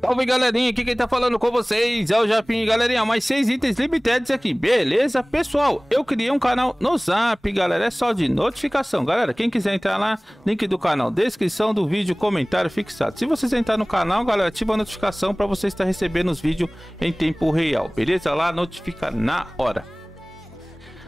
Salve galerinha, aqui quem tá falando com vocês é o Japim, galerinha, mais seis itens limitados aqui, beleza? Pessoal, eu criei um canal no Zap, galera, é só de notificação, galera, quem quiser entrar lá, link do canal, descrição do vídeo, comentário fixado. Se vocês entrar no canal, galera, ativa a notificação para você estar recebendo os vídeos em tempo real, beleza? Lá notifica na hora.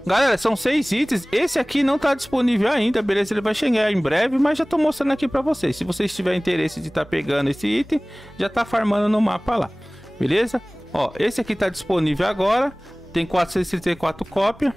Galera, são seis itens. Esse aqui não tá disponível ainda, beleza? Ele vai chegar em breve, mas já tô mostrando aqui pra vocês. Se vocês tiverem interesse de estar tá pegando esse item, já tá farmando no mapa lá, beleza? Ó, esse aqui tá disponível agora, tem 434 cópias.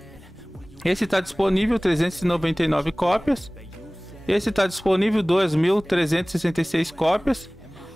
Esse tá disponível 399 cópias. Esse tá disponível 2.366 cópias.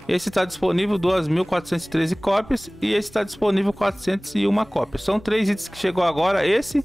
Esse está disponível 2.413 cópias e esse está disponível 401 cópias. São três itens que chegou agora. Esse,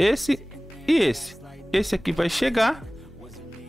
esse e esse. Esse aqui vai chegar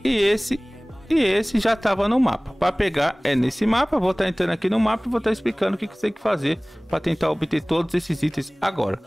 e esse e esse já estava no mapa. Para pegar é nesse mapa, vou estar tá entrando aqui no mapa e vou estar tá explicando o que, que você tem que fazer para tentar obter todos esses itens agora.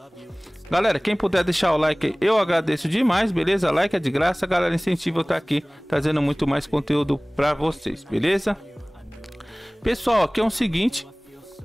Galera, quem puder deixar o like, eu agradeço demais, beleza? Like é de graça, galera, incentiva eu estar tá aqui trazendo muito mais conteúdo para vocês, beleza? Pessoal, aqui é o seguinte,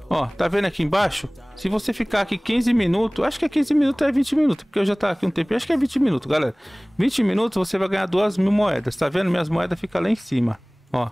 ó, tá vendo aqui embaixo? Se você ficar aqui 15 minutos, acho que é 15 minutos é 20 minutos, porque eu já tá aqui um tempo, acho que é 20 minutos, galera. 20 minutos você vai ganhar 2 mil moedas, tá vendo? Minhas moedas ficam lá em cima, ó.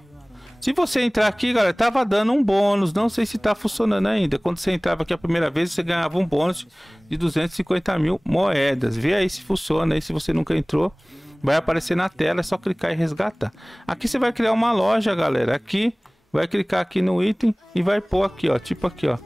Se você entrar aqui, galera, tava dando um bônus, não sei se tá funcionando ainda. Quando você entrava aqui a primeira vez, você ganhava um bônus de 250 mil moedas. Vê aí se funciona aí, se você nunca entrou. Vai aparecer na tela, é só clicar e resgatar. Aqui você vai criar uma loja, galera. Aqui, vai clicar aqui no item e vai pôr aqui, ó. Tipo aqui, ó.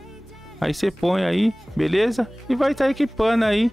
Aí você põe aí, beleza? E vai estar tá equipando aí.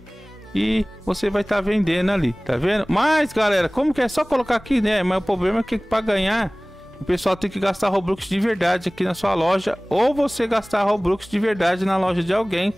E você vai estar tá vendendo ali, tá vendo? Mas, galera, como que é só colocar aqui, né? Mas o problema é que para ganhar, o pessoal tem que gastar Robux de verdade aqui na sua loja. Ou você gastar Robux de verdade na loja de alguém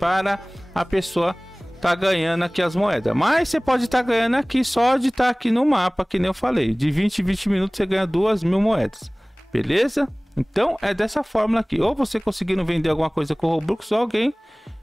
para a pessoa tá ganhando aqui as moedas. Mas você pode estar tá ganhando aqui só de estar tá aqui no mapa, que nem eu falei. De 20 em 20 minutos você ganha duas mil moedas. Beleza? Então é dessa fórmula aqui. Ou você conseguindo vender alguma coisa com Robux, ou alguém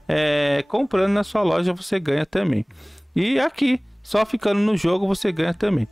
é, comprando na sua loja você ganha também. E aqui, só ficando no jogo você ganha também.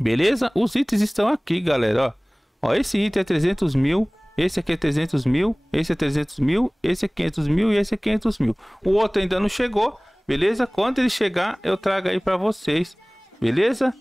Beleza? Os itens estão aqui, galera. Ó, ó esse item é 300 mil. Esse aqui é 300 mil. Esse é 300 mil. Esse é 500 mil. E esse é 500 mil. O outro ainda não chegou. Beleza? Quando ele chegar, eu trago aí para vocês. Beleza?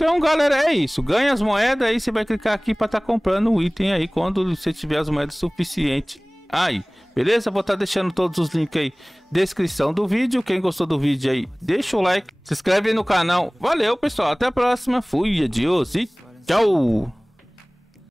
Então, galera, é isso. Ganha as moedas, aí você vai clicar aqui para estar tá comprando o item aí quando você tiver as moedas suficientes aí. Beleza? Vou estar tá deixando todos os links aí descrição do vídeo. Quem gostou do vídeo aí, deixa o like, se inscreve no canal. Valeu, pessoal. Até a próxima. Fui, adiós e tchau.